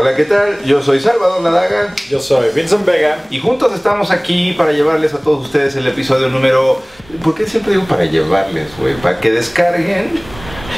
Hola, ¿qué tal? Yo soy Salvador Ladaga Yo soy Vincent Vega. y juntos estamos aquí para llevarles a todos ustedes el episodio número... ¿Por qué siempre digo para llevarles, güey? Para que descarguen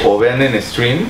o vean en stream.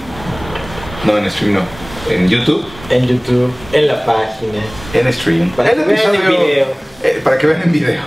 No, en stream no. En YouTube. En YouTube, en la página. En stream. Para El que vean en video. eh, para que vean en video.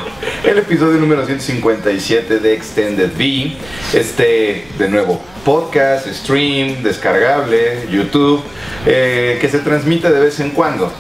El episodio número 157 de Extended V. Este, de nuevo, podcast, stream, descargable, YouTube, eh, que se transmite de vez en cuando.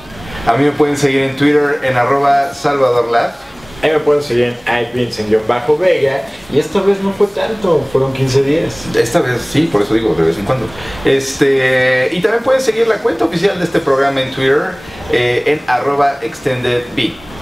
A mí me pueden seguir en Twitter en arroba salvadorlab. Ahí me pueden seguir en iVincent-Vega. Y esta vez no fue tanto, fueron 15 días. Esta vez sí, por eso digo de vez en cuando. Este, y también pueden seguir la cuenta oficial de este programa en Twitter eh, en arroba extendedb.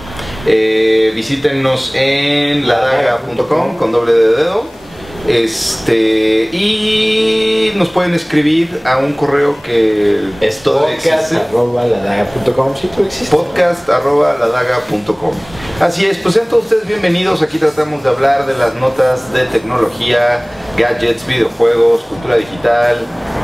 Eh, visítenos en ladaga.com con doble de dedo. Este, y nos pueden escribir a un correo que Es todavía podcast existe. arroba ladaga.com. Sí, tú existes. Podcast arroba ladaga.com. Así es, pues sean todos ustedes bienvenidos. Aquí tratamos de hablar de las notas de tecnología, gadgets, videojuegos, cultura digital,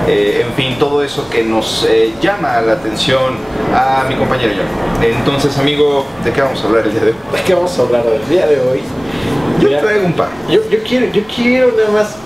eh, en fin, todo eso que nos eh, llama la atención a mi compañero yo. Entonces, amigo, ¿de qué vamos a hablar el día de hoy? ¿De qué vamos a hablar el día de hoy? Yo Mira, traigo un par. yo, yo quiero, yo quiero nada más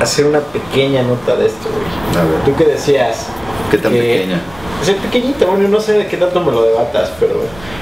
hacer una pequeña nota de esto, güey. A ver, Tú que decías. ¿qué tan que- pequeña? O sea, pequeñita, bueno, no sé de qué tanto me lo debatas, pero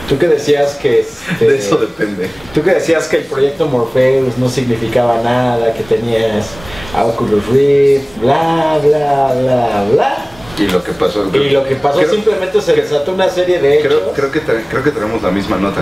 tú que decías que... este, De eso depende. Tú que decías que el proyecto Morpheus no significaba nada, que tenías a Oculus Rift, bla, bla, bla, bla. Y lo que pasó. Y lo que pasó creo- simplemente se desató una serie de hechos. Creo, creo, que creo que tenemos la misma nota.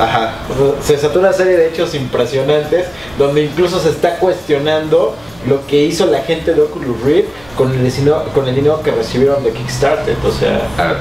Ajá. Se desató una serie de hechos impresionantes donde incluso se está cuestionando lo que hizo la gente de Oculus Rift con el, dinero, con el dinero que recibieron de Kickstarter. O sea, Ah,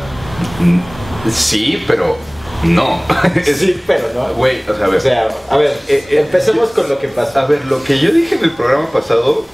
sí, pero no. Sí, pero no. Güey, o sea, a ver. O sea, a ver, Eh, eh, empecemos con lo que pasó. A ver, lo que yo dije en el programa pasado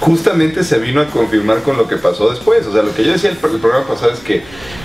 justamente se vino a confirmar con lo que pasó después. O sea, lo que yo decía en el, el programa pasado es que,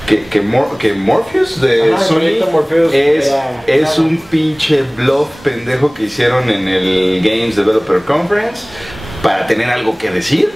que, que, Mor- que Morpheus de Ajá, Sony Morpheus es, era es un pinche bluff pendejo que hicieron en el Games Developer Conference para tener algo que decir.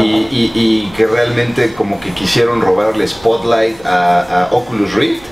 Y, y- y que realmente como que quisieron robarle spotlight a, a Oculus Rift,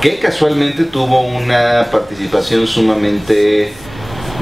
que casualmente tuvo una participación sumamente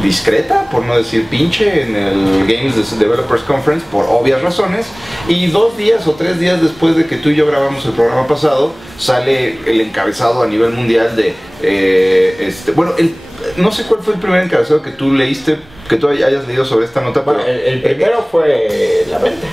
discreta, por no decir pinche, en el Games Developers Conference, por obvias razones. Y dos días o tres días después de que tú y yo grabamos el programa pasado, sale el encabezado a nivel mundial de... eh, este, bueno, el, no sé cuál fue el primer encabezado que tú leíste, que tú hayas leído sobre esta nota, Bueno, pero... el, el primero fue la venta.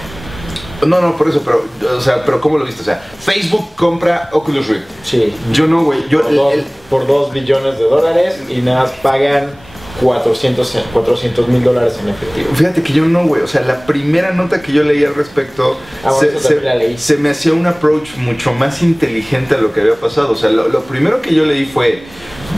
No, no, por eso, pero, o sea, pero ¿cómo lo viste? O sea, Facebook compra Oculus Rift. Sí. Yo no, güey. Yo, Por el- dos, el- por dos billones de dólares y nada más pagan 400 mil dólares en efectivo. fíjate que yo no, güey. O sea, la primera nota que yo leí al respecto Ah, bueno, se, la leí. se me hacía un approach mucho más inteligente a lo que había pasado. O sea, lo, lo primero que yo leí fue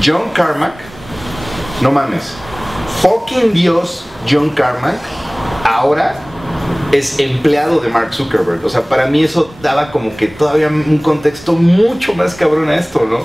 John Carmack. No mames. Fucking Dios, John Carmack. Ahora es empleado de Mark Zuckerberg. O sea, para mí eso daba como que todavía un contexto mucho más cabrón a esto, ¿no?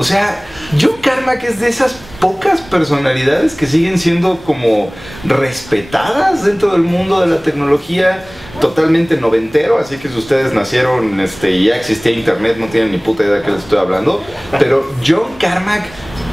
O sea, John Carmack es de esas pocas personalidades que siguen siendo como respetadas dentro del mundo de la tecnología totalmente noventero, así que si ustedes nacieron este, y ya existía internet, no tienen ni puta idea de qué les estoy hablando, pero John Carmack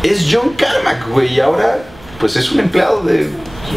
es John Carmack, güey, y ahora pues es un empleado de,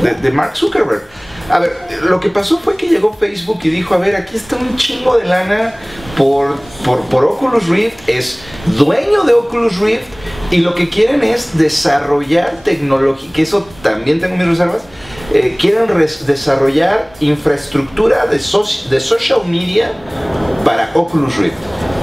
de- de Mark Zuckerberg. A ver, lo que pasó fue que llegó Facebook y dijo, a ver, aquí está un chingo de lana por, por, Oculus Rift, es dueño de Oculus Rift y lo que quieren es desarrollar tecnología, que eso también tengo mis reservas, eh, quieren desarrollar infraestructura de, de social media para Oculus Rift.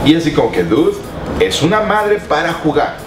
Y así como que, dude, es una madre para jugar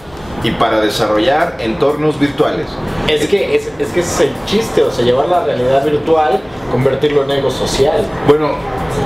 y para desarrollar entornos virtuales. Es que, es, es que ese es el chiste, o sea, llevar la realidad virtual, convertirlo en algo social. Bueno,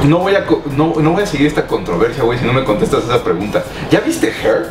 no voy a, no, no voy a seguir esta controversia, güey, si no me contestas esa pregunta. ¿Ya viste Her?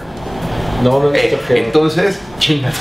No, no Eh, que... entonces, chingas.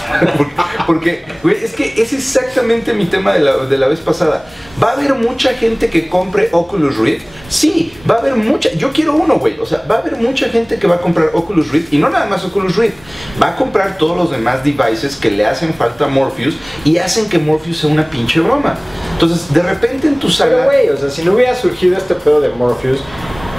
Porque, güey, es que es exactamente mi tema de la, de la vez pasada. ¿Va a haber mucha gente que compre Oculus Rift? Sí, va a haber mucha. Yo quiero uno, güey. O sea, va a haber mucha gente que va a comprar Oculus Rift. Y no nada más Oculus Rift. Va a comprar todos los demás devices que le hacen falta a Morpheus y hacen que Morpheus sea una pinche broma. Entonces, de repente en tu Pero sala. güey, o sea, si no hubiera surgido este pedo de Morpheus,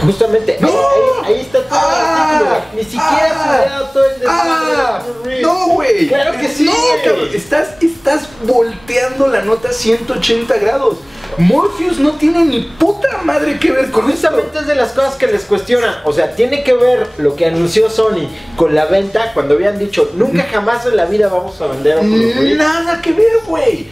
Justamente, No. ahí, ahí está todo Ah. el artículo. Ni siquiera Ah. se le ha dado todo el desmadre de ¡Ah! No, güey. Claro que sí, No, cabrón. Estás, estás volteando la nota 180 grados. Morpheus no tiene ni puta madre que ver con. Justamente es de las cosas que les cuestionan. O sea, tiene que ver lo que anunció Sony con la venta cuando habían dicho nunca jamás en la vida vamos a vender Rift. Nada que ver, güey.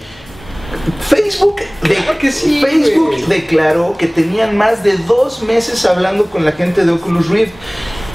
Facebook, de- Claro que sí, Facebook güey. declaró que tenían más de dos meses hablando con la gente de Oculus Rift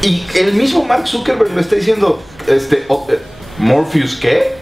y el mismo Mark Zuckerberg lo está diciendo, este, eh, Morpheus qué,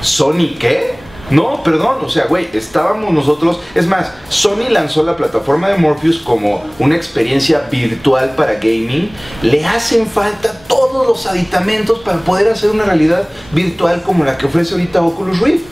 Sony qué, no, perdón, o sea, güey, estábamos nosotros, es más, Sony lanzó la plataforma de Morpheus como una experiencia virtual para gaming, le hacen falta todos los aditamentos para poder hacer una realidad virtual como la que ofrece ahorita Oculus Rift.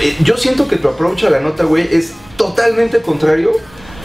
Eh, yo siento que tu approach a la nota, güey, es totalmente contrario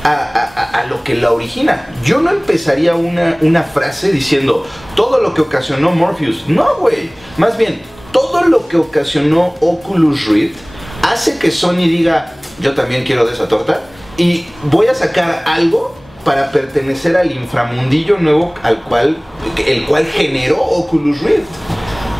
a, lo que la origina. Yo no empezaría una, una frase diciendo todo lo que ocasionó Morpheus. No, güey. Más bien, todo lo que ocasionó Oculus Rift hace que Sony diga, yo también quiero de esa torta y voy a sacar algo para pertenecer al inframundillo nuevo al cual, el cual generó Oculus Rift.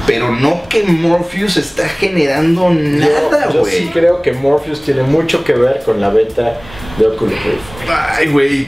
Pero no que Morpheus está generando nada, Yo- yo, güey. sí creo que Morpheus tiene mucho que ver con la venta de Oculus Rift. Ay, güey.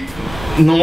No.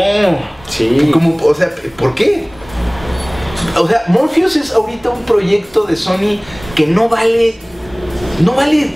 Sí. Como, o sea, ¿por qué? O sea, Morpheus es ahorita un proyecto de Sony que no vale. No vale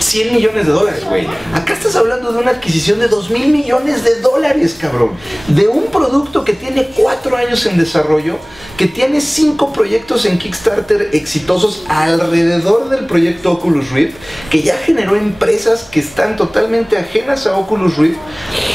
100 millones de dólares, güey. Acá estás hablando de una adquisición de 2 mil millones de dólares, cabrón. De un producto que tiene 4 años en desarrollo, que tiene 5 proyectos en Kickstarter exitosos alrededor del proyecto Oculus Rift, que ya generó empresas que están totalmente ajenas a Oculus Rift,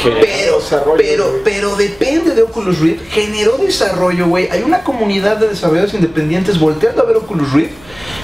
pero, pero, pero depende de Oculus Rift. Generó desarrollo, güey. Hay una comunidad de desarrolladores independientes volteando a ver Oculus Rift.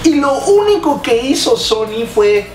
Y lo único que hizo Sony fue,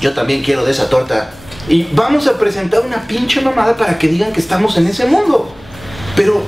yo también quiero de esa torta. Y vamos a presentar una pinche mamada para que digan que estamos en ese mundo. Pero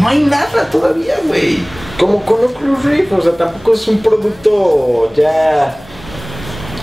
no hay nada todavía, güey. Como con Oculus Rift, o sea, tampoco es un producto ya...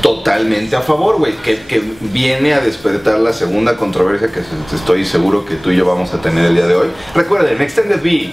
Totalmente a favor, güey, que, que viene a despertar la segunda controversia que estoy seguro que tú y yo vamos a tener el día de hoy. Recuerden, Extended V,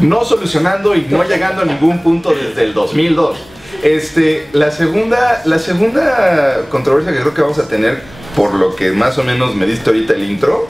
no solucionando y no llegando a ningún punto desde el 2002. Este, la segunda, la segunda controversia que creo que vamos a tener, por lo que más o menos me diste ahorita el intro,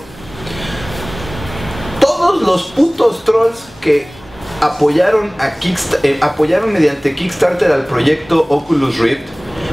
todos los putos trolls que apoyaron a eh, apoyaron mediante Kickstarter al proyecto Oculus Rift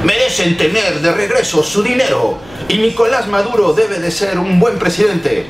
merecen tener de regreso su dinero y Nicolás Maduro debe de ser un buen presidente.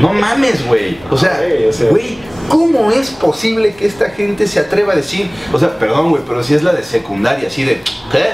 No mames, güey. O sea, Güey, o sea- güey, ¿cómo es posible que esta gente se atreva a decir, o sea, perdón, güey, pero si es la de secundaria, así de, ¿qué?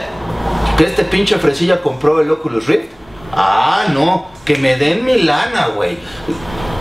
¿Que este pinche fresilla compró el Oculus Rift? Ah, no, que me den mi lana, güey.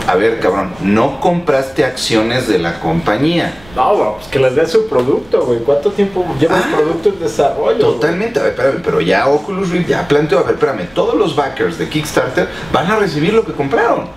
A ver, cabrón, no compraste acciones de la compañía. No, pues que les dé su producto, güey. ¿Cuánto tiempo lleva Ah, el producto en desarrollo? Totalmente, a ver, espérame, pero ya Oculus Rift ya planteó, a ver, espérame, todos los backers de Kickstarter van a recibir lo que compraron.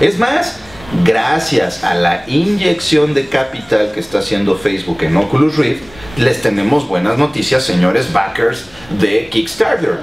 Es más, gracias a la inyección de capital que está haciendo Facebook en Oculus Rift, les tenemos buenas noticias, señores backers de Kickstarter.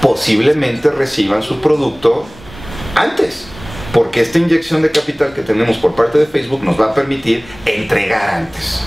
Posiblemente reciban su producto antes. Porque esta inyección de capital que tenemos por parte de Facebook nos va a permitir entregar antes.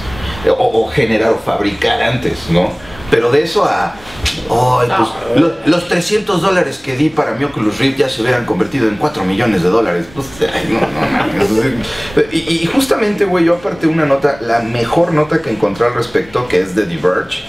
O, o generar o fabricar antes, ¿no? Pero de eso a... "Ay, No, pues, lo- los 300 dólares que di para mi Oculus Rift ya se hubieran convertido en 4 millones de dólares. Pues, ay, no, no, y justamente, güey, yo aparte una nota, la mejor nota que encontré al respecto, que es de Diverge,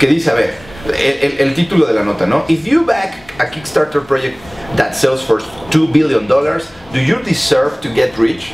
que dice, a ver, el, el- el título de la nota, ¿no? If you back a Kickstarter project that sells for 2 billion dollars, do you deserve to get rich?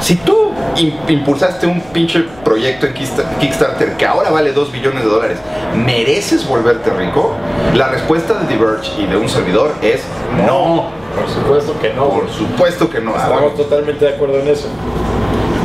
Si tú im- impulsaste un pinche proyecto en Kicksta- Kickstarter que ahora vale 2 billones de dólares, ¿mereces volverte rico? La respuesta de Diverge y de un servidor es no. Por supuesto que no, Por supuesto que no. Ah, Estamos bueno. totalmente de acuerdo en eso.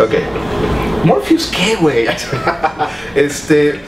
Ok. Morpheus, ¿qué, güey? este.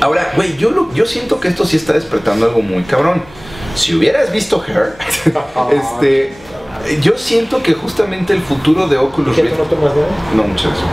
Ahora, güey, yo, lo- yo siento que esto sí está despertando algo muy cabrón. Si hubieras visto Her, este. Yo siento que justamente el futuro de Oculus ¿Qué Rift. no tomas nada? No, muchas gracias.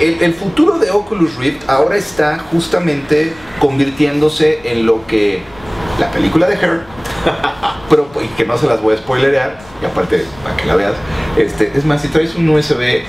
Eh, El, el futuro de Oculus Rift ahora está justamente convirtiéndose en lo que la película de Her, pero y que no se las voy a spoilerear, y aparte, para que la veas, este, es más, si traes un USB,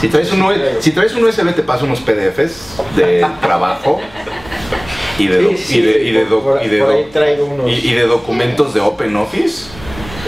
si traes un, U- si traes un USB te paso unos PDFs de trabajo y de documentos de OpenOffice.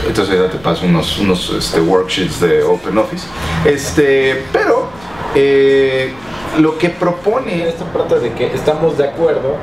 Entonces ya te paso unos, unos este, worksheets de OpenOffice. Este, pero eh, lo que propone esta parte de que estamos de acuerdo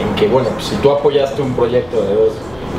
en que, bueno, pues, si tú apoyaste un proyecto de 2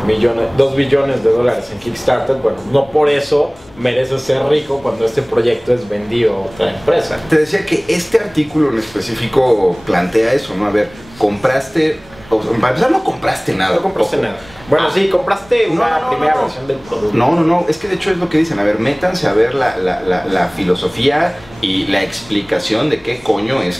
millones, 2 billones de dólares en Kickstarter, bueno, no por eso mereces ser rico cuando este proyecto es vendido a otra empresa. Te decía que este artículo en específico plantea eso, ¿no? A ver, compraste, o sea, para empezar no compraste nada. No compraste nada. Bueno, sí, compraste No, una no, primera no. versión del producto. No, no, no, es que de hecho es lo que dicen. A ver, métanse a ver la, la- la- la filosofía y la explicación de qué coño es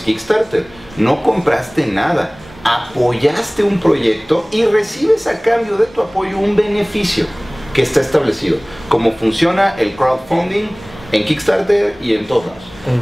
Kickstarter. No compraste nada, apoyaste un proyecto y recibes a cambio de tu apoyo un beneficio que está establecido. Cómo funciona el crowdfunding en Kickstarter y en. Ujú.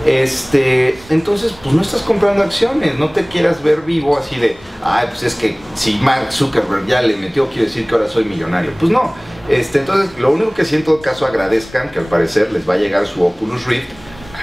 Este, entonces, pues no estás comprando acciones, no te quieras ver vivo así de, ay, pues es que si Mark Zuckerberg ya le metió, quiere decir que ahora soy millonario. Pues no. Este, entonces, lo único que sí en todo caso agradezcan que al parecer les va a llegar su Oculus Rift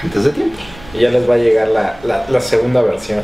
antes de tiempo. Y ya les va a llegar la, la- la segunda versión.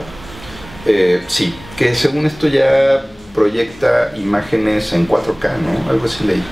Eh, sí, que según esto ya proyecta imágenes en 4K, ¿no? Algo así leí.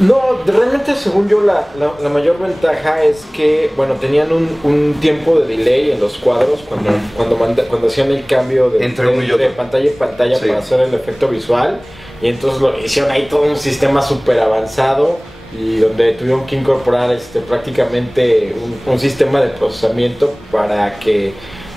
No, realmente según yo la, la- la mayor ventaja es que, bueno, tenían un, un tiempo de delay en los cuadros cuando, cuando, manda- cuando hacían el cambio de, Entre de- uno y de pantalla pantalla Sí. para hacer el efecto visual. Y entonces lo hicieron ahí todo un sistema súper avanzado y donde tuvieron que incorporar este, prácticamente un, un sistema de procesamiento para que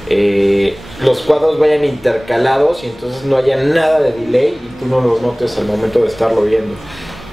eh, los cuadros vayan intercalados y entonces no haya nada de delay y tú no los notes al momento de estarlo viendo.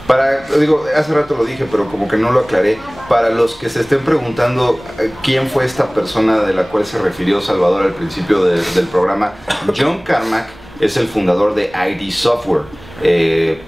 Para, digo, hace rato lo dije, pero como que no lo aclaré. Para los que se estén preguntando eh, quién fue esta persona de la cual se refirió Salvador al principio de- del programa, John Carmack es el fundador de ID Software. Eh,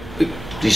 y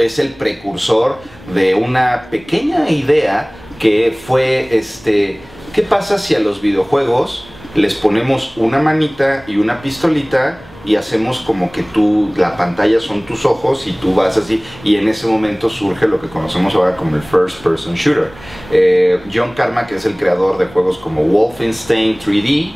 es el precursor de una pequeña idea que fue, este, ¿qué pasa si a los videojuegos les ponemos una manita y una pistolita y hacemos como que tú, la pantalla son tus ojos y tú vas así y en ese momento surge lo que conocemos ahora como el first person shooter. Eh, John Carmack es el creador de juegos como Wolfenstein 3D,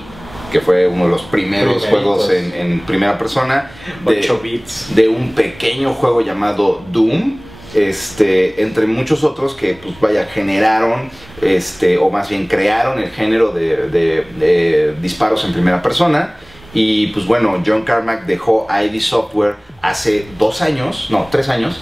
que fue uno de los primeros Primeritos. juegos en, en primera persona. de- 8 bits. de un pequeño juego llamado Doom, este, entre muchos otros que, pues vaya, generaron, este, o más bien crearon el género de, de- de disparos en primera persona. Y pues bueno, John Carmack dejó ID Software hace dos años, no, tres años,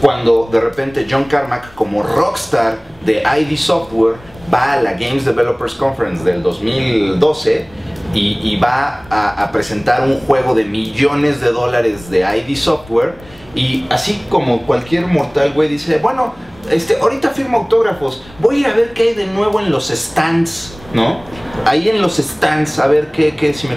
cuando de repente John Carmack, como rockstar de ID Software, va a la Games Developers Conference del 2012 y, va a, a presentar un juego de millones de dólares de ID Software. Y así como cualquier mortal, güey, dice, bueno, este, ahorita firmo autógrafos, voy a ir a ver qué hay de nuevo en los stands, ¿no? Ahí en los stands, a ver qué, qué si me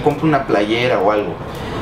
compro una playera o algo.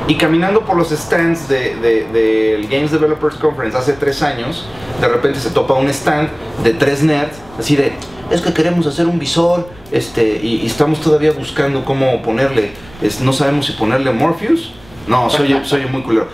Y caminando por los stands del de, del Games Developers Conference hace tres años, de repente se topa un stand de tres nerds, así de, es que queremos hacer un visor, este, y, y estamos todavía buscando cómo ponerle, es- no sabemos si ponerle Morpheus. No, soy, soy muy culero.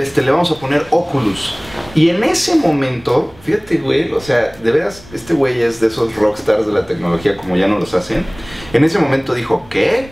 Este, le vamos a poner Oculus. Y en ese momento, fíjate, güey, o sea, de veras, este güey es de esos rockstars de la tecnología como ya no los hacen. En ese momento dijo, ¿qué?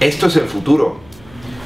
Esto es el futuro.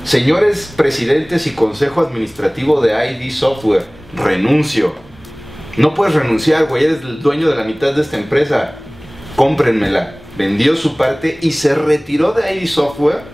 Señores presidentes y consejo administrativo de ID Software, renuncio. No puedes renunciar, güey, eres el dueño de la mitad de esta empresa. Cómprenmela. Vendió su parte y se retiró de ID Software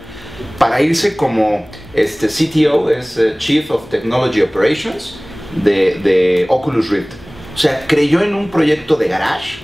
para irse como este CTO, es eh, Chief of Technology Operations de, Oculus Rift. O sea, creyó en un proyecto de garage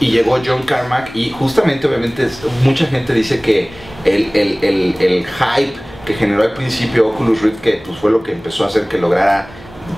y llegó John Carmack y justamente, obviamente, mucha gente dice que el, el- el- el hype que generó al principio Oculus Rift, que pues, fue lo que empezó a hacer que lograra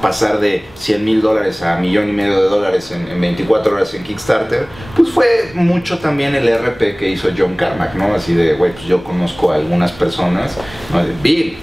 pasar de 100 mil dólares a millón y medio de dólares en, en 24 horas en Kickstarter, pues fue mucho también el RP que hizo John Carmack, ¿no? Así de, güey, pues yo conozco a algunas personas, ¿no? De, Bill,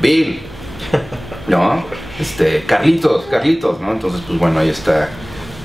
Bill, ¿no? Este, Carlitos, Carlitos, ¿no? Entonces, pues bueno, ahí está.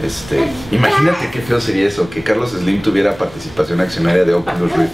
Este, imagínate qué feo sería eso, que Carlos Slim tuviera participación accionaria de Oculus Rift.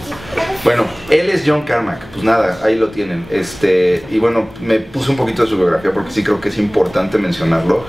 Bueno, él es John Carmack, pues nada, ahí lo tienen. Este, y bueno, me puse un poquito de su biografía porque sí creo que es importante mencionarlo.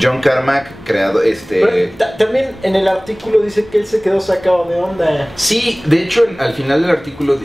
John Carmack, creado, este... Pero también en el artículo dice que él se quedó sacado de onda. Sí, de hecho en- al final del artículo,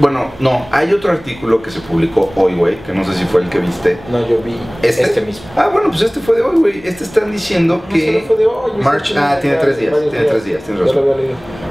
bueno, no, hay otro artículo que se publicó hoy, güey, que no sé si fue el que viste. No, yo vi ¿Este? este, mismo. Ah, bueno, pues este fue de hoy, güey. Este están diciendo No, que... solo fue de hoy, March, tiene ah, tiene tres días, tiene tres días, tienes razón.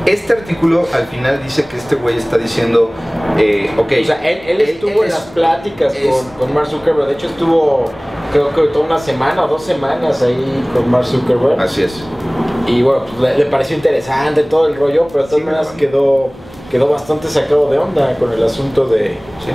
Este artículo al final dice que este güey está diciendo, eh, ok, O sea, él, estuvo él en es- las pláticas es- con, con Mark Zuckerberg. De hecho, estuvo, creo que toda una semana o dos semanas ahí con Mark Zuckerberg. así es. Y bueno, pues le, le pareció interesante todo el rollo, pero de todas Sí, maneras bueno. quedó, quedó bastante sacado de onda con el asunto de. Sí.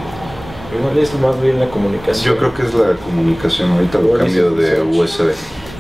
Igual es más bien la comunicación. Yo creo que es la comunicación, ahorita lo cambio de USB.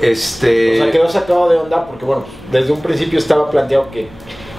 Este... O sea, quedó sacado de onda porque, bueno, desde un principio estaba planteado que,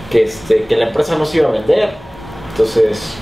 que, este, que la empresa no se iba a vender. Entonces,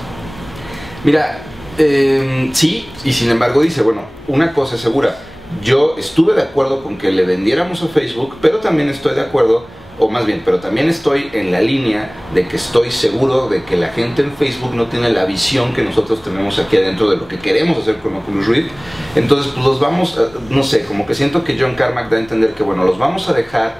Mira, eh, sí, y sin embargo dice, bueno, una cosa es segura, yo estuve de acuerdo con que le vendiéramos a Facebook, pero también estoy de acuerdo, o más bien, pero también estoy en la línea de que estoy seguro de que la gente en Facebook no tiene la visión que nosotros tenemos aquí adentro de lo que queremos hacer con Oculus Rift. Entonces, pues los vamos, a- no sé, como que siento que John Carmack da a entender que, bueno, los vamos a dejar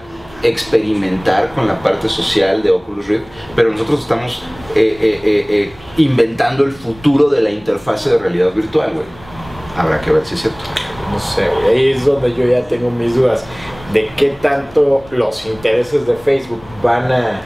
experimentar con la parte social de Oculus Rift, pero nosotros estamos eh, eh, eh, inventando el futuro de la interfase de realidad virtual, güey. Habrá que ver si es cierto. No sé, güey, ahí es donde yo ya tengo mis dudas de qué tanto los intereses de Facebook van a,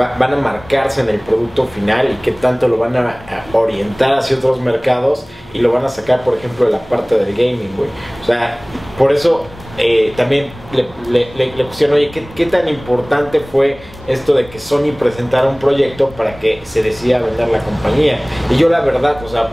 va- van a marcarse en el producto final y qué tanto lo van a, orientar hacia otros mercados y lo van a sacar, por ejemplo, de la parte del gaming, güey. O sea, por eso eh, también le, le, pusieron, oye, ¿qué, ¿qué tan importante fue esto de que Sony presentara un proyecto para que se decida vender la compañía? Y yo la verdad, o sea,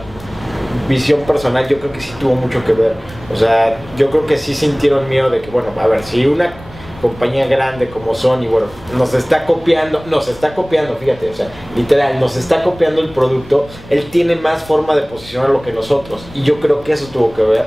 visión personal yo creo que sí tuvo mucho que ver. O sea, yo creo que sí sintieron miedo de que, bueno, a ver, si una compañía grande como Sony, bueno, nos está copiando, nos está copiando, fíjate, o sea, literal, nos está copiando el producto, él tiene más forma de posicionarlo que nosotros. Y yo creo que eso tuvo que ver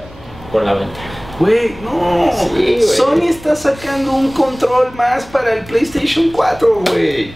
con la venta. Güey, no. Sí. Sony está sacando un control más para el PlayStation 4, güey.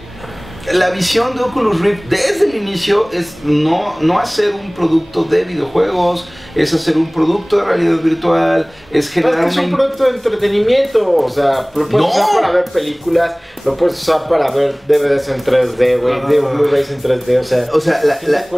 La visión de Oculus Rift desde el inicio es no, no hacer un producto de videojuegos, es hacer un producto de realidad virtual, es Pero generar es que es un producto de entretenimiento, o sea, lo puedes No. usar para ver películas, lo puedes usar para ver DVDs en 3D, güey, Ah. Blu-rays en 3D, o sea, O sea,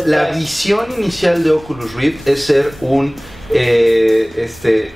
la visión inicial de Oculus Rift es ser un eh, este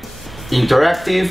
interactive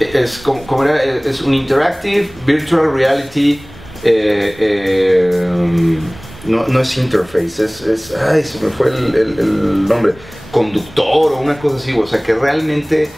es como, como era es un interactive virtual reality eh, eh, no, no es interface es, es ay se me fue el, el- nombre conductor o una cosa así o sea que realmente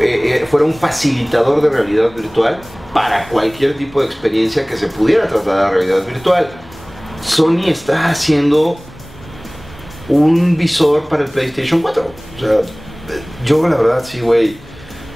eh, fuera un facilitador de realidad virtual para cualquier tipo de experiencia que se pudiera trasladar a realidad virtual Sony está haciendo un visor para el PlayStation 4. O sea, yo la verdad sí, güey.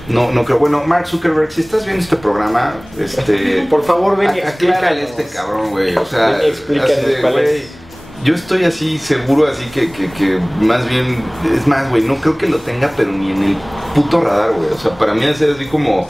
No, no creo. Bueno, Mark Zuckerberg, si estás viendo este programa, este. por favor, ven y a- aclárale a este cabrón, güey. O sea, de, güey. Yo estoy así seguro, así que, que, que más bien. Es más, güey, no creo que lo tenga, pero ni en el puto radar, güey. O sea, para mí es así como.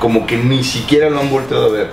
Como que ni siquiera lo han volteado a ver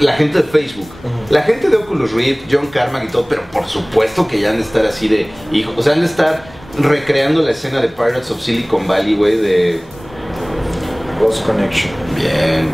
la gente de Facebook, la gente de Oculus Rift, John Carmack y todo, pero por supuesto que ya han de estar así de hijo, o sea, han de estar recreando la escena de Pirates of Silicon Valley, güey, de Ghost Connection. bien.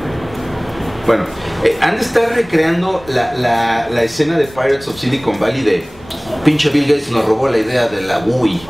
Bueno, eh, han de estar recreando la, la, la escena de Pirates of Silicon Valley de pinche Bill Gates nos robó la idea de la Wii,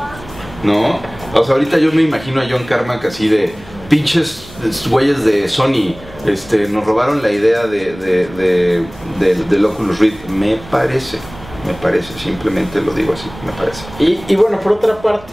¿no? O sea, ahorita yo me imagino a John Carmack así de pinches güeyes de Sony, este, nos robaron la idea de, de, de- del- del Oculus Rift. Me parece, me parece, simplemente lo digo así, me parece. Y, y bueno, por otra parte,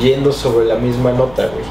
yendo sobre la misma nota, güey,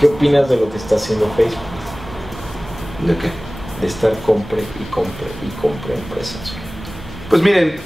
¿qué opinas de lo que está haciendo Facebook? ¿De qué? De estar compre y compre y compre empresas. Pues miren,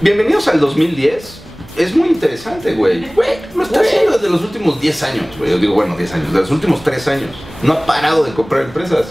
bienvenidos al 2010. Es muy interesante, güey. Güey, lo está Güey. haciendo desde los últimos 10 años, güey. Yo digo, bueno, 10 años, de los últimos 3 años. No ha parado de comprar empresas.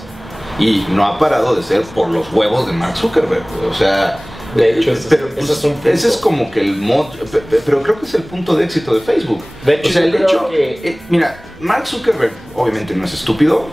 Y no ha parado de ser por los huevos de Mark Zuckerberg. güey. O sea, De hecho, ese es- pero, pues, es un punto. ese es como que el mod. pe- pe- Pero creo que es el punto de éxito de Facebook. De hecho, o sea, el hecho. que- eh, mira, Mark Zuckerberg obviamente no es estúpido.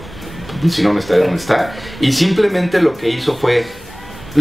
Si no, no estaría donde está. Y simplemente lo que hizo fue.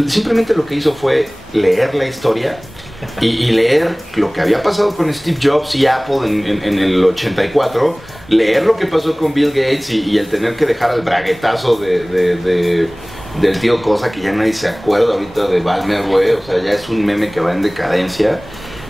Simplemente lo que hizo fue leer la historia Y, y leer lo que había pasado con Steve Jobs y Apple en, en- en el 84, leer lo que pasó con Bill Gates y, y el tener que dejar al braguetazo de, de- de- del tío Cosa, que ya nadie se acuerda ahorita de Balmer, güey, o sea, ya es un meme que va en decadencia.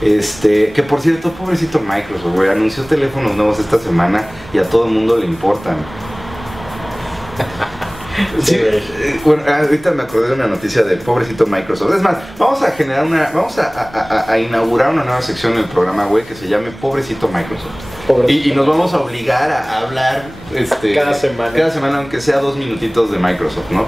Este, que por cierto, pobrecito Microsoft, güey, anunció teléfonos nuevos esta semana y a todo el mundo le importan. Sí, eh, bueno, ahorita me acordé de una noticia del pobrecito Microsoft. Es más, vamos a generar una, vamos a, a- a- a inaugurar una nueva sección en el programa, güey, que se llame Pobrecito Microsoft. Pobrecito. Y, y nos vamos a obligar a, hablar, este, Cada semana. cada semana, aunque sea dos minutitos de Microsoft, ¿no?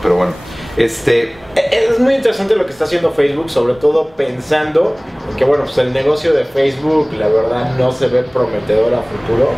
Pero bueno, este, Eh, Es muy interesante lo que está haciendo Facebook, sobre todo pensando que, bueno, pues el negocio de Facebook, la verdad, no se ve prometedor a futuro.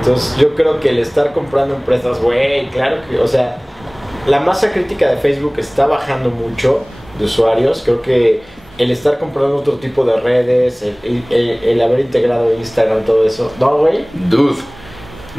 Entonces, yo creo que el estar comprando empresas, güey, claro que, o sea, la masa crítica de Facebook está bajando mucho de usuarios. Creo que el estar comprando otro tipo de redes, el, haber integrado Instagram, todo eso, no, güey. Dude,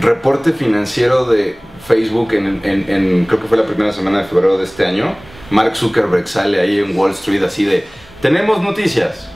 reporte financiero de Facebook en, en- en- creo que fue la primera semana de febrero de este año. Mark Zuckerberg sale ahí en Wall Street así de, tenemos noticias.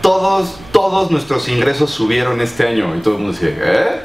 Todos, todos nuestros ingresos subieron este año. Y todo el mundo dice, ¿eh?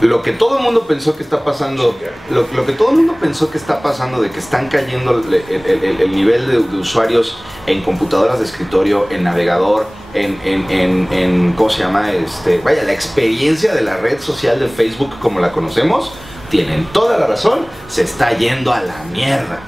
Lo que todo el mundo pensó que está pasando, lo, que todo el mundo pensó que está pasando de que están cayendo el, el- el- el nivel de, usuarios en computadoras de escritorio, en navegador, en, en, en, en- ¿cómo se llama? Este, vaya, la experiencia de la red social de Facebook como la conocemos, tienen toda la razón, se está yendo a la mierda.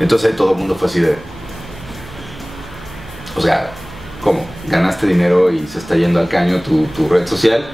Entonces todo el mundo fue así de, o sea, ¿cómo? Ganaste dinero y se está yendo al caño tu red social.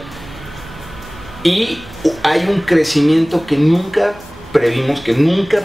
Y hay un crecimiento que nunca previmos, que nunca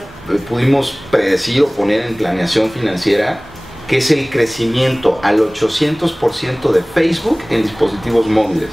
pudimos predecir o poner en planeación financiera, que es el crecimiento al 800% de Facebook en dispositivos móviles.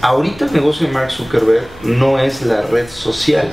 Ahorita el negocio de Mark Zuckerberg no es la red social,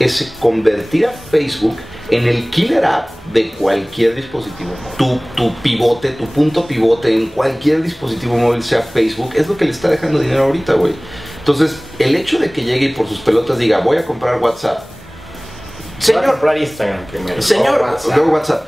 es convertir a Facebook en el killer app de cualquier dispositivo. Tu, tu pivote, tu punto pivote en cualquier dispositivo móvil sea Facebook, es lo que le está dejando dinero ahorita, güey. Entonces, el hecho de que llegue y por sus pelotas diga, voy a comprar WhatsApp. Voy a Señor, comprar Instagram primero. Señor, WhatsApp. luego WhatsApp.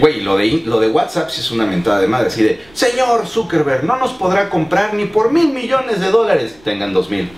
Güey, lo de, lo de WhatsApp sí es una mentada de madre. Así de, señor Zuckerberg, no nos podrá comprar ni por mil millones de dólares. Tengan dos mil.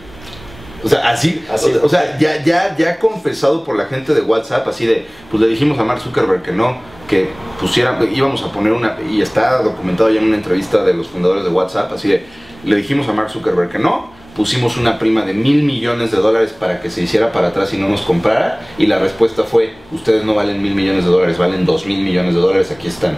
O sea, así, Así. o, o sea, ya, ya, ya confesado por la gente de WhatsApp, así de, pues le dijimos a Mark Zuckerberg que no, que pusiera, íbamos a poner una, y está documentado ya en una entrevista de los fundadores de WhatsApp, así de, le dijimos a Mark Zuckerberg que no, pusimos una prima de mil millones de dólares para que se hiciera para atrás y no nos comprara, y la respuesta fue, ustedes no valen mil millones de dólares, valen dos mil millones de dólares, aquí están.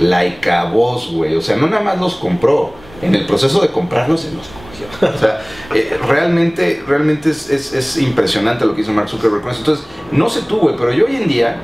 Like a voz, güey, o sea, no nada más los compró, en el proceso de comprarlos se los O sea, eh, realmente, realmente es, es- es impresionante lo que hizo Mark Zuckerberg con eso. Entonces, no sé tú, güey, pero yo hoy en día,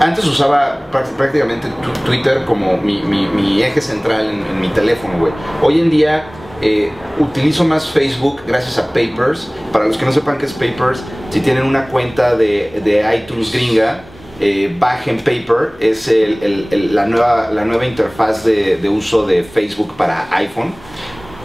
antes usaba prácticamente Twitter como mi, mi- eje central en, mi teléfono, güey. Hoy en día eh, utilizo más Facebook gracias a Papers. Para los que no sepan qué es Papers, si tienen una cuenta de, de iTunes gringa, eh, bajen Paper, es el- el- la, nueva, la nueva interfaz de, de uso de Facebook para iPhone.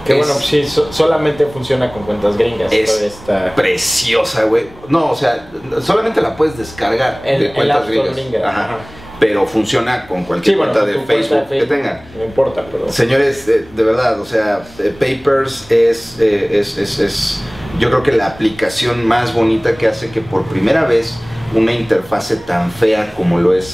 Que Es- bueno, pues sí, so- solamente funciona con cuentas gringas. Es está- preciosa, güey. No, o sea, solamente la puedes descargar En- de en cuentas gringas. gringa, Ajá. ajá. Pero funciona con cualquier Sí, cuenta de cuenta Facebook, que tengan. No importa, pero. Señores, de verdad, o sea, eh, Papers es, eh, es, es- es, yo creo que la aplicación más bonita que hace que por primera vez una interfase tan fea como lo es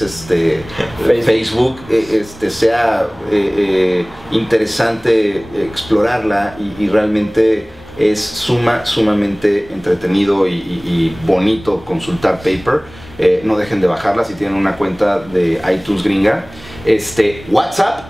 este Facebook. Facebook, eh, este, sea eh, eh, interesante explorarla y, y realmente es suma, sumamente entretenido y, y- y bonito consultar Paper. Eh, no dejen de bajarla si tienen una cuenta de iTunes gringa. Este, WhatsApp,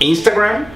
Instagram,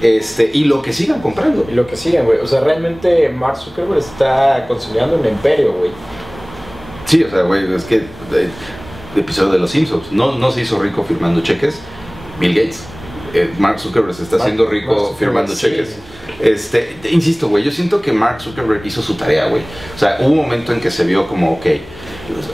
este, y lo que sigan comprando. Y lo que sigan, güey. O sea, realmente Mark Zuckerberg está consolidando un imperio, güey. Sí, o sea, güey, es que eh, el episodio de los Simpsons, no, no se hizo rico firmando cheques. Bill Gates, eh, Mark Zuckerberg se está Mark- haciendo rico firmando sí. cheques. Este, te- insisto, güey, yo siento que Mark Zuckerberg hizo su tarea, güey. O sea, hubo un momento en que se vio como, ok.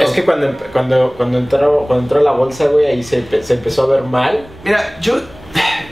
Es que cuando, cuando, cuando, entró, cuando entró la bolsa, güey, ahí se, se empezó a ver mal. Mira, yo,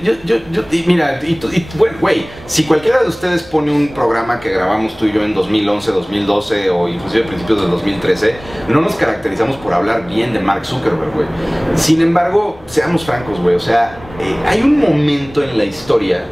yo, yo, yo, y mira, y, bueno, güey, si cualquiera de ustedes pone un programa que grabamos tú y yo en 2011, 2012 o inclusive a principios del 2013, no nos caracterizamos por hablar bien de Mark Zuckerberg, güey. Sin embargo, seamos francos, güey, o sea, eh, hay un momento en la historia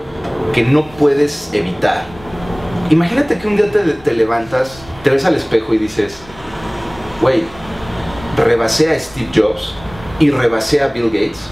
que no puedes evitar. Imagínate que un día te, te levantas, te ves al espejo y dices, güey, rebasé a Steve Jobs y rebasé a Bill Gates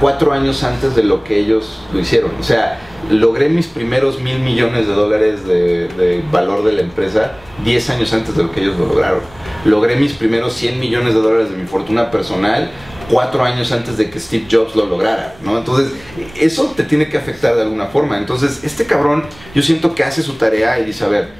cuatro años antes de lo que ellos lo hicieron. O sea, logré mis primeros mil millones de dólares de, valor de la empresa diez años antes de lo que ellos lo lograron. Logré mis primeros 100 millones de dólares de mi fortuna personal cuatro años antes de que Steve Jobs lo lograra, ¿no? Entonces, eso te tiene que afectar de alguna forma. Entonces, este cabrón, yo siento que hace su tarea y dice, a ver,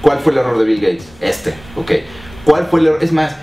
¿cuál fue el error de Bill Gates? Este, ok. ¿Cuál fue el error? Es más,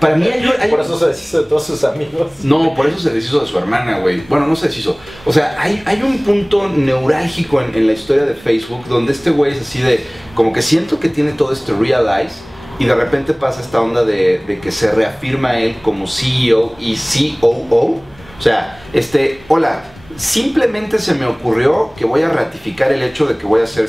para mí hay, hay- Por eso se deshizo de todos sus amigos. no, por eso se deshizo de su hermana, güey. Bueno, no se deshizo. O sea, hay, hay un punto neurálgico en, en la historia de Facebook donde este güey es así de, como que siento que tiene todo este realize y de repente pasa esta onda de, de que se reafirma él como CEO y COO. O sea, este, hola, simplemente se me ocurrió que voy a ratificar el hecho de que voy a ser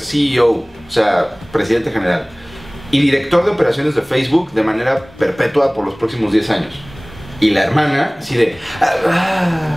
CEO, o sea, presidente general y director de operaciones de Facebook de manera perpetua por los próximos 10 años. Y la hermana, así de. "Ah, ah".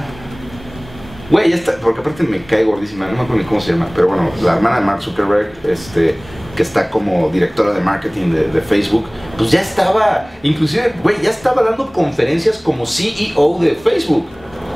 Güey, ya está. Porque aparte me cae gordísima, no me acuerdo ni cómo se llama. Pero bueno, la hermana de Mark Zuckerberg, este, que está como directora de marketing de, de Facebook, pues ya estaba. Inclusive, güey, ya estaba dando conferencias como CEO de Facebook.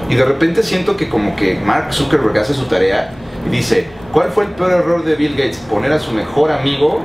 Y de repente siento que como que Mark Zuckerberg hace su tarea y dice, ¿cuál fue el peor error de Bill Gates? Poner a su mejor amigo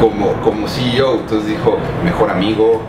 como, como CEO. Entonces dijo, mejor amigo,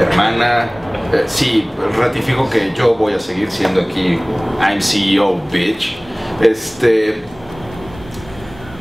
hermana, eh, sí, ratifico que yo voy a seguir siendo aquí, I'm CEO, bitch. Este,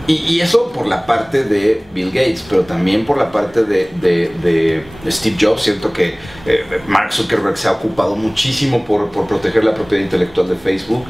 y, eso por la parte de Bill Gates, pero también por la parte de, de- de Steve Jobs. Siento que eh, Mark Zuckerberg se ha ocupado muchísimo por, por proteger la propiedad intelectual de Facebook.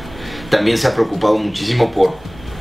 También se ha preocupado muchísimo por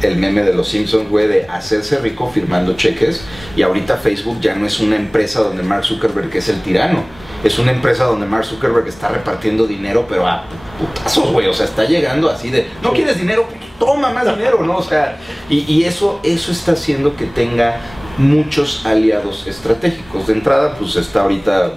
el meme de los Simpsons, güey, de hacerse rico firmando cheques. Y ahorita Facebook ya no es una empresa donde Mark Zuckerberg es el tirano. Es una empresa donde Mark Zuckerberg está repartiendo dinero, pero a putazos, güey. O sea, está llegando así de, no quieres dinero, toma más dinero, ¿no? O sea, y, y eso, eso está haciendo que tenga muchos aliados estratégicos. De entrada, pues está ahorita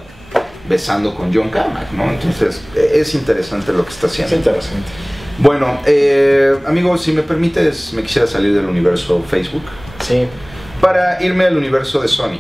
besando con John Carmack, ¿no? Entonces, es interesante lo que está Es haciendo. interesante. Bueno, eh, amigos, si me permites, me quisiera salir del universo Facebook Sí. para irme al universo de Sony.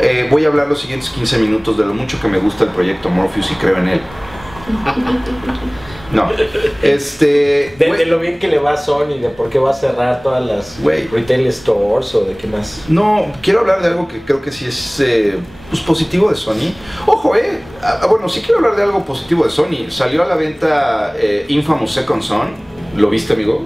Eh, voy a hablar los siguientes 15 minutos de lo mucho que me gusta el proyecto Morpheus y creo en él. No, este. De, lo bien que le va a Sony, de por qué va a cerrar todas las Güey. retail stores o de qué más. No, quiero hablar de algo que creo que sí es eh, pues, positivo de Sony. Ojo, eh. ah, bueno, sí quiero hablar de algo positivo de Sony. Salió a la venta eh, Infamous Second Son. ¿Lo viste, amigo?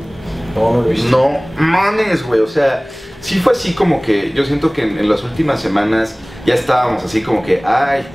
No, no lo he visto. No mames, güey. O sea, sí fue así como que yo siento que en, en las últimas semanas ya estábamos así como que, ay,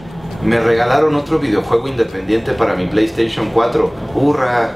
me regalaron otro videojuego independiente para mi PlayStation 4. ¡Hurra!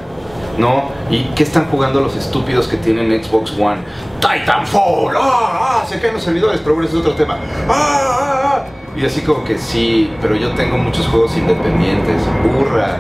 ¿No? ¿Y qué están jugando los estúpidos que tienen Xbox One? Titanfall. ¡Ah! ah! Se caen los servidores, pero bueno, ese es otro tema. ¡Ah! ah, ah! Y así como que sí, pero yo tengo muchos juegos independientes. ¡Hurra!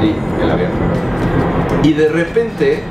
Y el avión. Y de repente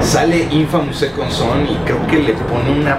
sale Infamous Second Son y creo que le pone una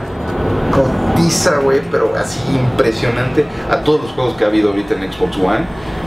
cotiza, güey, pero así impresionante a todos los juegos que ha habido ahorita en Xbox One.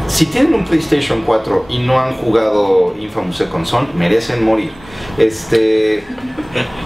Si tienen un PlayStation 4 y no han jugado Infamous Second Son, merecen morir. Este,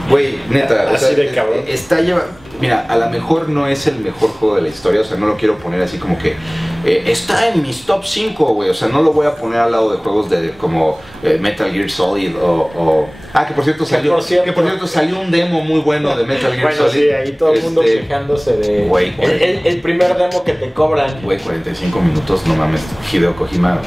güey, neta, o Así sea, de es- cabrón. está lleva, mira, a lo mejor no es el mejor juego de la historia, o sea, no lo quiero poner así como que eh, está en mis top 5, güey, o sea, no lo voy a poner al lado de juegos de como eh, Metal Gear Solid o, o- ah, que por cierto Que salió, por cierto- que por cierto salió un demo muy bueno de Metal Gear Bueno, Solid. sí, ahí todo el mundo Este, quejándose de. Güey, el, el- el primer demo que te cobran. Güey, 45 minutos, no mames, Hideo Kojima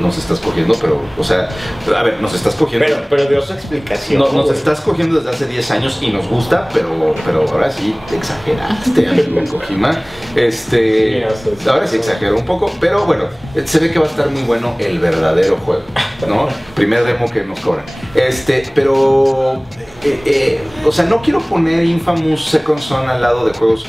nos estás cogiendo, pero, o sea, a ver, nos estás cogiendo. Pero, pero dio su explicación. No- nos estás cogiendo desde hace 10 años y nos gusta, pero, pero ahora sí te exageraste, amigo Kojima. Este, ahora sí exageró un poco, pero bueno, se ve que va a estar muy bueno el verdadero juego. ¿no? Primer demo que nos cobran. Este, pero, eh, eh, o sea, no quiero poner Infamous Second Son al lado de juegos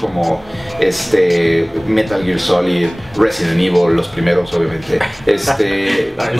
como este, Metal Gear Solid, Resident Evil, los primeros, obviamente. Este, Ah,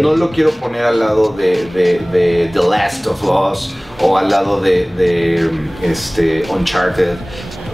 no, lo quiero poner al lado de, de- de The Last of Us o al lado de, de, este, Uncharted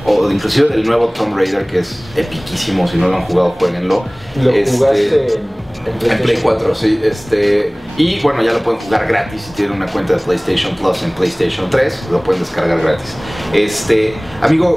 o inclusive del nuevo Tomb Raider que es epiquísimo, si no lo han jugado, jueguenlo. Lo Este, jugaste en, en en Play 4, sí. Este, y bueno, ya lo pueden jugar gratis si tienen una cuenta de PlayStation Plus en PlayStation 3, lo pueden descargar gratis. Este, amigo,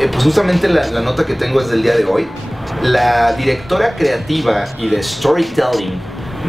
eh, pues justamente la, la nota que tengo es del día de hoy. La directora creativa y de storytelling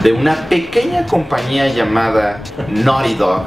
de una pequeña compañía llamada Naughty Dog,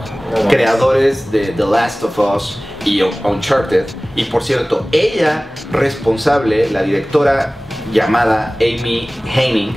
creadores de The Last of Us y Uncharted. Y por cierto, ella responsable, la directora llamada Amy Henning,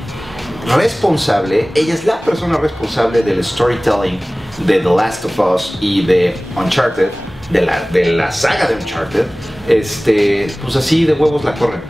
responsable, ella es la persona responsable del storytelling de The Last of Us y de Uncharted, de la, de la saga de Uncharted, este, pues así de huevos la corren.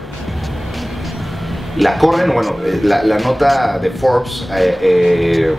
La corren, bueno, eh, la, nota de Forbes eh, eh,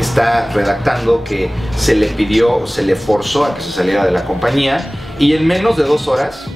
está redactando que se le pidió, se le forzó a que se saliera de la compañía y en menos de dos horas,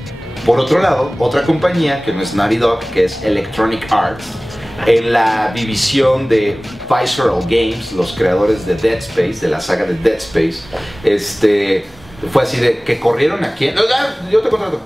por otro lado, otra compañía que no es Naughty Dog, que es Electronic Arts, en la división de Visceral Games, los creadores de Dead Space, de la saga de Dead Space, este, fue así de que corrieron a quién. Yo te contrato.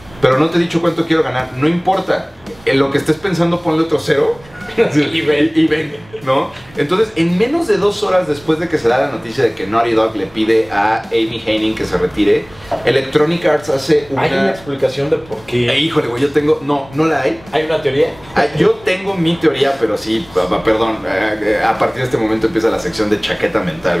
Pero no te he dicho cuánto quiero ganar. No importa. En lo que estés pensando, ponle otro cero. Y ven. Y ven, ¿no? Entonces, en menos de dos horas después de que se da la noticia de que Naughty Dog le pide a Amy Henning que se retire, Electronic Arts hace una. Hay una explicación de por Eh, qué. híjole, güey, yo tengo. No, no la hay. Hay una teoría. Ah, Yo tengo mi teoría, pero sí, perdón, eh, a partir de este momento empieza la sección de chaqueta mental,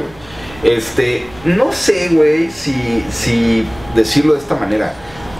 güey. Este, no sé, güey, si, si decirlo de esta manera.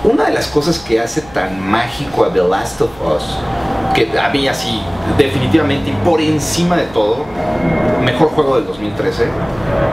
Una de las cosas que hace tan mágico a The Last of Us, que a mí así, definitivamente y por encima de todo, mejor juego del 2013.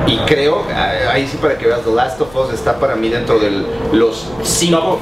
Y creo, ah, ahí sí para que veas, The Last of Us está para mí dentro de los cinco,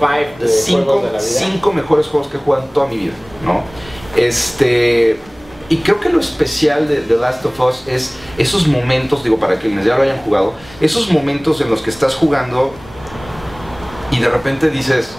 cinco mejores juegos que he jugado en toda mi vida, ¿no? Este, y creo que lo especial de The Last of Us es esos momentos, digo, para quienes ya lo hayan jugado, esos momentos en los que estás jugando y de repente dices,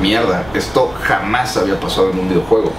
mierda, esto jamás había pasado en un videojuego.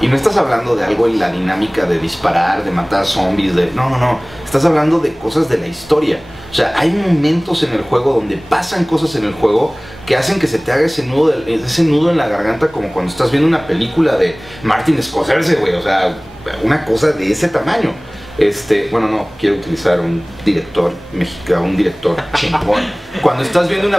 Y no estás hablando de algo en la dinámica de disparar, de matar zombies, de... No, no, no. Estás hablando de cosas de la historia. O sea, hay momentos en el juego donde pasan cosas en el juego que hacen que se te haga ese nudo, ese nudo en la garganta como cuando estás viendo una película de Martin Scorsese, güey. O sea, una cosa de ese tamaño. Este, bueno, no, quiero utilizar un director mexicano, un director chingón. Cuando estás viendo una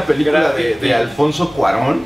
película de, de Alfonso Cuarón,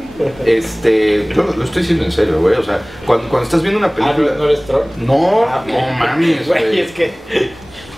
este, yo lo, lo estoy diciendo en serio, güey. O sea, cuando, cuando estás viendo una Ah, película. ¿no, eres troll? No, Ah, no mames, Güey, es que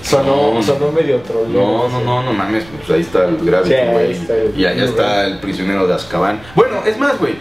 sonó, No. sonó medio troll. No, no, no, no mames, pues ahí está el Gravity, güey. y allá está el prisionero de Azkaban. Bueno, es más, güey,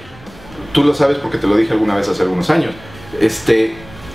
tú lo sabes porque te lo dije alguna vez hace algunos años. Este,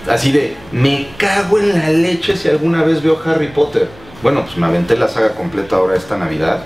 así de, me cago en la leche si alguna vez veo Harry Potter. Bueno, pues me aventé la saga completa ahora esta Navidad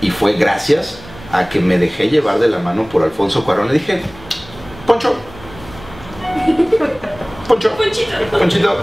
y fue gracias a que me dejé llevar de la mano por Alfonso Cuarón. Le dije, Poncho, Poncho, Ponchito. Ponchito,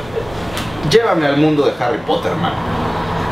llévame al mundo de Harry Potter, man.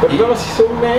Pero no nos hizo una.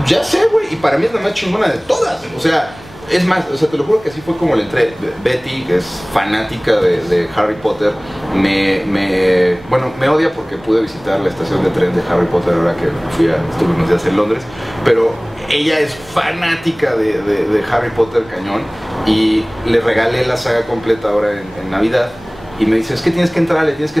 Ya sé, güey, y para mí es la más chingona de todas. O sea, es más, o sea, te lo juro que así fue como le entré. Betty, que es fanática de, Harry Potter, me, bueno, me odia porque pude visitar la estación de tren de Harry Potter ahora que fui a, estuve unos días en Londres, pero ella es fanática de, Harry Potter cañón y le regalé la saga completa ahora en, Navidad. Y me dice, es que tienes que entrarle, tienes que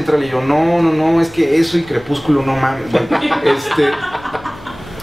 entrarle. Y yo, no, no, no, es que eso y Crepúsculo, no mames. Este,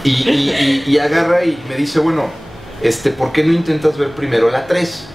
y agarra y me dice, bueno, este, ¿por qué no intentas ver primero la 3?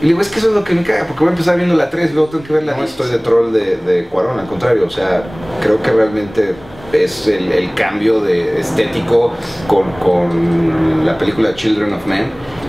Y le digo, es que eso es lo que me caga, porque voy a empezar viendo la 3 y luego tengo que ver la No estoy de troll de, de Cuarón, al contrario, o sea, creo que realmente es el, el cambio de estético con, con la película Children of Men.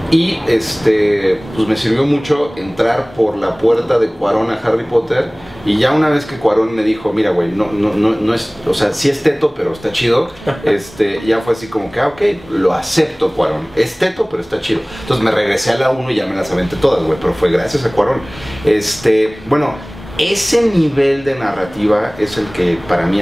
Y este, pues me sirvió mucho entrar por la puerta de Cuarón a Harry Potter. Y ya una vez que Cuarón me dijo, mira, güey, no, no, no, no es, o sea, sí es teto, pero está chido. Este, ya fue así como que, ah, ok, lo acepto, Cuarón. Es teto, pero está chido. Entonces me regresé a la 1 y ya me las aventé todas, güey, pero fue gracias a Cuarón. Este, bueno, ese nivel de narrativa es el que para mí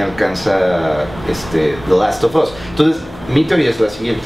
alcanza este, The Last of Us. Entonces, mi teoría es la siguiente.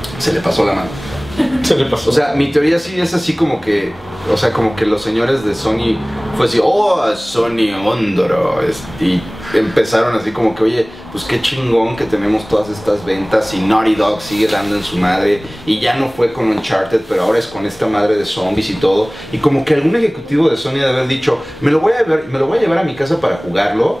Se le pasó la mano. Se le pasó. O sea, mi teoría sí es así como que, o sea, como que los señores de Sony fue así, oh, Sony Ondoro, es- y empezaron así como que, oye, pues qué chingón que tenemos todas estas ventas y Naughty Dog sigue dando en su madre y ya no fue con Uncharted, pero ahora es con esta madre de zombies y todo, y como que algún ejecutivo de Sony ha de haber dicho, me lo voy a ver, me lo voy a llevar a mi casa para jugarlo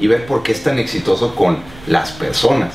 y ver por qué es tan exitoso con las personas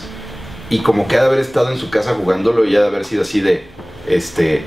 y como que ha de haber estado en su casa jugándolo y ha de haber sido así de, este,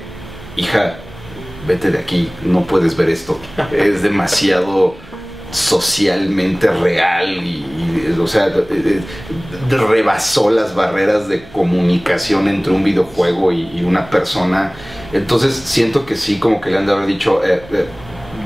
hija, vete de aquí, no puedes ver esto, es demasiado socialmente real y, o sea, eh, eh, rebasó las barreras de comunicación entre un videojuego y, una persona, entonces siento que sí, como que le han de haber dicho, eh,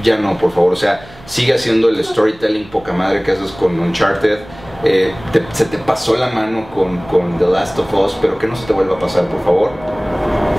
ya no, por favor, o sea, sigue haciendo el storytelling poca madre que haces con Uncharted, te- se te pasó la mano con, con The Last of Us, pero que no se te vuelva a pasar, por favor.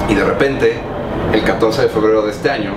Y de repente, el 14 de febrero de este año,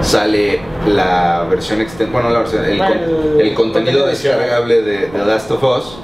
sale la versión extendida, bueno, la versión, el, con- el- el contenido descargable de The Last of Us.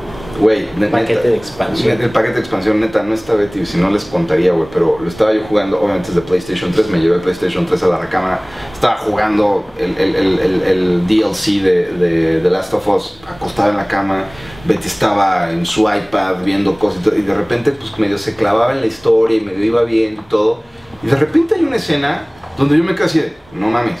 Güey, Paquete neta- de expansión. El paquete de expansión, neta, no está Betty, si no les contaría, güey, pero lo estaba yo jugando, obviamente desde PlayStation 3, me llevé el PlayStation 3 a la recámara, estaba jugando el, el- el- el- DLC de, de Last of Us acostada en la cama, Betty estaba en su iPad viendo cosas y, todo, y de repente pues medio se clavaba en la historia y medio iba viendo y todo, y de repente hay una escena donde yo me quedé así de, no mames,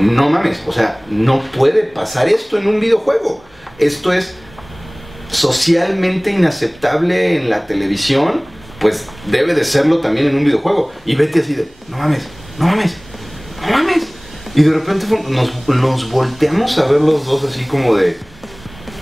no mames, o sea, no puede pasar esto en un videojuego, esto es socialmente inaceptable en la televisión, pues debe de serlo también en un videojuego. Y vete así de, no mames, no mames, no mames. Y de repente nos, nos volteamos a ver los dos así como de,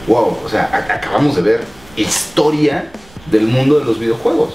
wow, o sea, acabamos de ver historia del mundo de los videojuegos.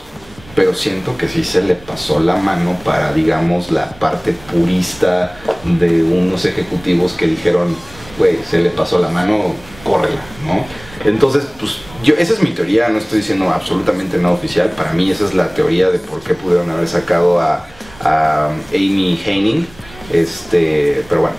Pero siento que sí se le pasó la mano para, digamos, la parte purista de unos ejecutivos que dijeron, güey, se le pasó la mano, córrela, ¿no? Entonces, pues, yo, esa es mi teoría, no estoy diciendo absolutamente nada oficial. Para mí, esa es la teoría de por qué pudieron haber sacado a, a Amy Heining. Este, pero bueno.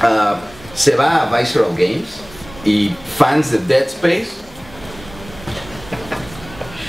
Ah, se va a Visceral Games y fans de Dead Space.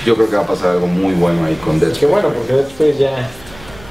Yo creo que va a pasar algo muy bueno ahí con Dead Qué Space. bueno, porque después ya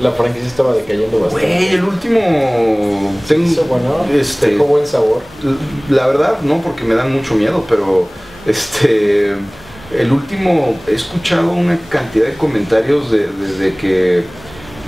la franquicia estaba decayendo bastante. Güey, el último. tengo- bueno, este, dejó buen sabor. La verdad, no, porque me dan mucho miedo, pero este. El último, he escuchado una cantidad de comentarios de, de- de que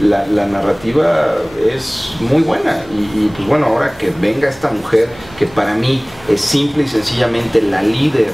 la, la narrativa es muy buena. Y, y, pues bueno, ahora que venga esta mujer, que para mí es simple y sencillamente la líder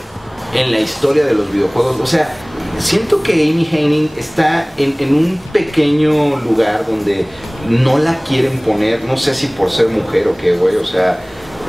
en la historia de los videojuegos. O sea, siento que Amy Heining está en, en un pequeño lugar donde no la quieren poner, no sé si por ser mujer o qué, güey, o sea,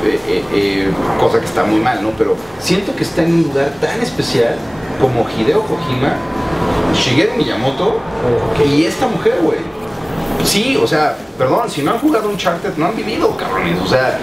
eh, eh, eh, cosa que está muy mal, ¿no? Pero siento que está en un lugar tan especial como Hideo Kojima, Shigeru Miyamoto y esta mujer, güey. Sí, o sea, perdón, si no han jugado Uncharted, no han vivido, cabrones. O sea,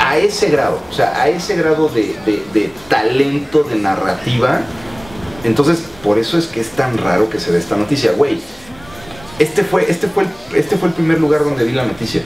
a ese grado, o sea, a ese grado de, de- de talento, de narrativa. Entonces, por eso es que es tan raro que se dé esta noticia, güey. Este fue, este, fue el, este fue el primer lugar donde vi la noticia.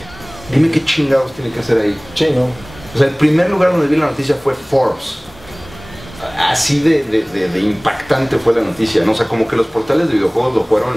Dime qué chingados tiene que hacer ahí. Sí, ¿no? O sea, el primer lugar donde vi la noticia fue Forbes. Así de, de- de- de impactante fue la noticia, ¿no? O sea, como que los portales de videojuegos lo fueron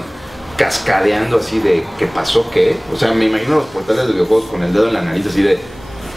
cascadeando así de ¿qué pasó? ¿Qué? O sea, me imagino los portales de videojuegos con el dedo en la nariz así de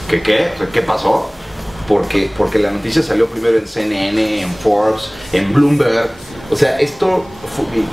¿qué qué? O sea, ¿Qué pasó? Porque, porque la noticia salió primero en CNN, en Forbes, en Bloomberg. O sea, esto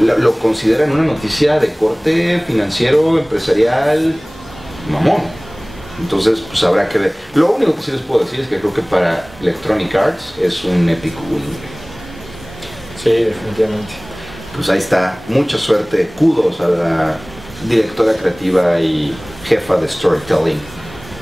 lo, consideran una noticia de corte financiero, empresarial, mamón. Entonces, pues habrá que ver. Lo único que sí les puedo decir es que creo que para Electronic Arts es un épico win. Sí, definitivamente. Pues ahí está. Mucha suerte. Kudos a la directora creativa y jefa de storytelling,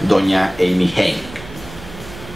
doña Amy Hennig.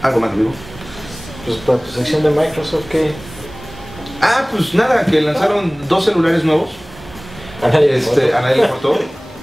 ¿Algo más, amigo? Pues para tu sección de Microsoft, ¿qué? Ah, pues nada, que lanzaron dos celulares nuevos. A nadie le Este, a nadie le importó.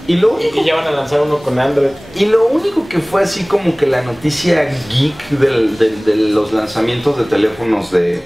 Y lo único Y ya van a lanzar uno con Android. Y lo único que fue así como que la noticia geek del- del- de los lanzamientos de teléfonos de,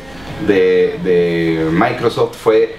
de- de Microsoft fue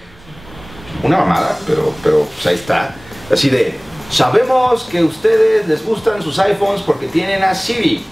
una mamada, pero, pero pues ahí está. Así de Sabemos que ustedes les gustan sus iPhones porque tienen a Siri.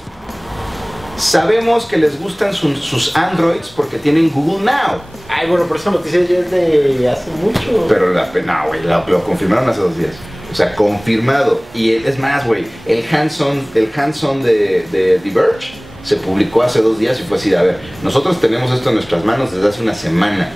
Sabemos que les gustan sus, sus Androids porque tienen Google Now. Ay, bueno, pero esa noticia ya es de hace mucho. Pero la pena, güey, lo confirmaron hace dos días. O sea, confirmado. Y es más, güey, el hands-on el hands-on de, de The Verge se publicó hace dos días y fue así, a ver, nosotros tenemos esto en nuestras manos desde hace una semana,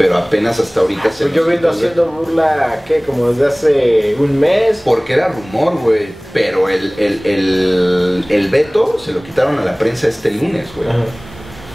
pero apenas hasta ahorita se Pues yo vengo haciendo burla, ¿qué? Como desde hace un mes. Porque era rumor, güey, pero el, el, el, el veto se lo quitaron a la prensa este lunes, güey.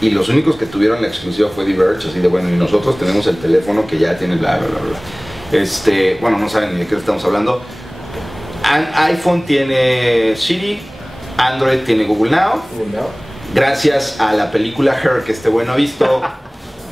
Y los únicos que tuvieron la exclusiva fue Diverge, así de bueno, y nosotros tenemos el teléfono que ya tiene bla bla bla bla. Este, bueno, no saben ni de qué estamos hablando. An- iPhone tiene Siri, Android tiene Google Now. ¿No? Gracias a la película Her que este bueno ha visto,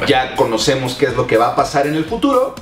ya conocemos qué es lo que va a pasar en el futuro.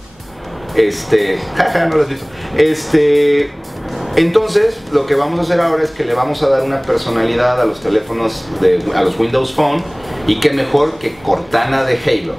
Este, jaja, no lo has visto. Este, entonces, lo que vamos a hacer ahora es que le vamos a dar una personalidad a los teléfonos de a los Windows Phone y qué mejor que Cortana de Halo.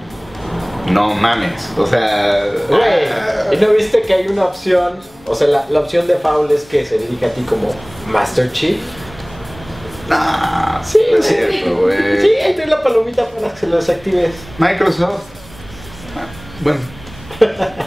No mames, o sea, Güey, ¿y no viste que hay una opción? O sea, la, la opción de Foul es que se dirige a ti como Master Chief. Sí, es cierto, güey. Sí, ahí la palomita para que se lo desactives. Microsoft. Ah, Bueno,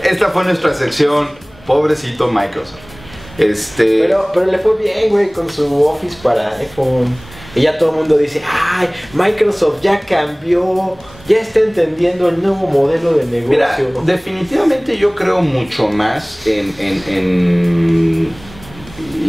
esta fue nuestra sección, pobrecito Microsoft. Este, Pero, pero le fue bien, güey, con su Office para iPhone. Y ya todo el mundo dice, ay, Microsoft ya cambió, ya está entendiendo el nuevo modelo de Mira, negocio. definitivamente yo creo mucho más en, en, en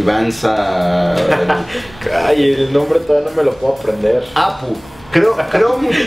Ivanza Ay, el nombre todavía no me lo puedo aprender. Apu. Creo, creo mucho.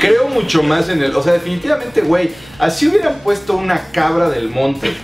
Creo mucho más en el. O sea, definitivamente, güey. Así hubieran puesto una cabra del monte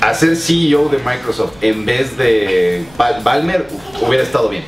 a ser CEO de Microsoft en vez de Balmer, hubiera estado bien.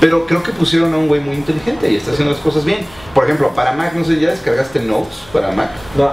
Pero creo que pusieron a un güey muy inteligente y está haciendo las cosas bien. Por ejemplo, para Mac, no sé, ¿ya descargaste Notes para Mac? No,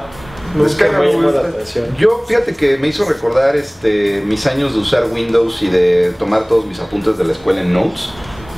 Yo, fíjate que me hizo recordar este, mis años de usar Windows y de tomar todos mis apuntes de la escuela en Notes.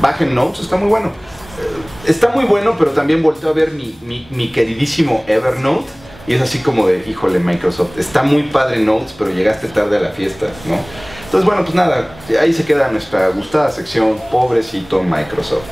Bajen Notes, está muy bueno. Eh, Está muy bueno, pero también volteo a ver mi, mi- mi queridísimo Evernote. Y es así como de, híjole, Microsoft, está muy padre Notes, pero llegaste tarde a la fiesta, ¿no? Entonces, bueno, pues nada, ahí se queda nuestra gustada sección, pobrecito Microsoft.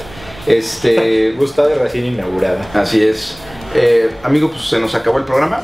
Este, Gustada recién inaugurada. Así es. Eh, amigo, pues se nos acabó el programa.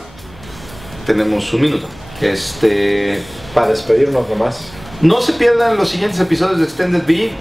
Tenemos un minuto. Este. Para despedirnos nomás. No se pierdan los siguientes episodios de Extended B.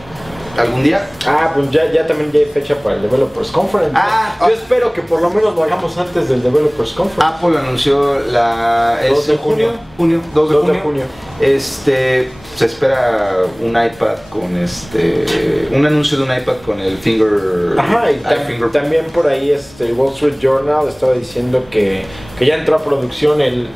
Algún día. Ah, pues ya, ya también ya hay fecha para el Developers Conference. Ah, yo ah. espero que por lo menos lo hagamos antes del Developers Conference. Apple anunció la. ¿es 2 de junio. junio. Junio. 2 de 2 de junio. Este. Se espera un iPad con este. Un anuncio de un iPad con el finger. Ajá, y eye tam- finger- también por ahí este, el Wall Street Journal estaba diciendo que, que ya entró a producción el,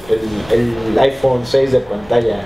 el- el iPhone 6 de pantalla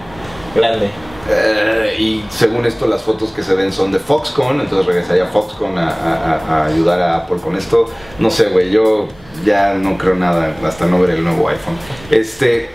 grande. Eh, y según esto las fotos que se ven son de Foxconn, entonces regresaría Foxconn a, a- a- a ayudar a Apple con esto. No sé, güey, yo ya no creo nada hasta no ver el nuevo iPhone. Este,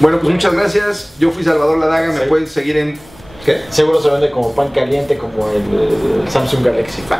bueno, pues muchas gracias. Yo fui Salvador Ladaga, me Sí. pueden seguir en... ¿Qué? Seguro se vende como pan caliente como el, el Samsung Galaxy 5.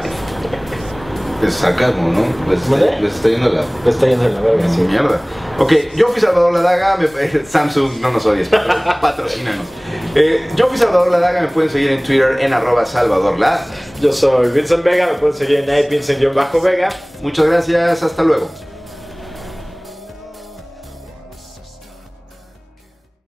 Es sarcasmo, ¿no? Les, ¿Mande? les está yendo la Me está yendo la verga, sí. mierda. Ok, yo fui Salvador Ladaga, me- Samsung, no nos odies, patro- patrocínanos. Eh, yo fui Salvador Ladaga, me pueden seguir en Twitter en arroba Salvador Lad. Yo soy Vincent Vega, me pueden seguir en ahí Vincent-Vega. Muchas gracias, hasta luego.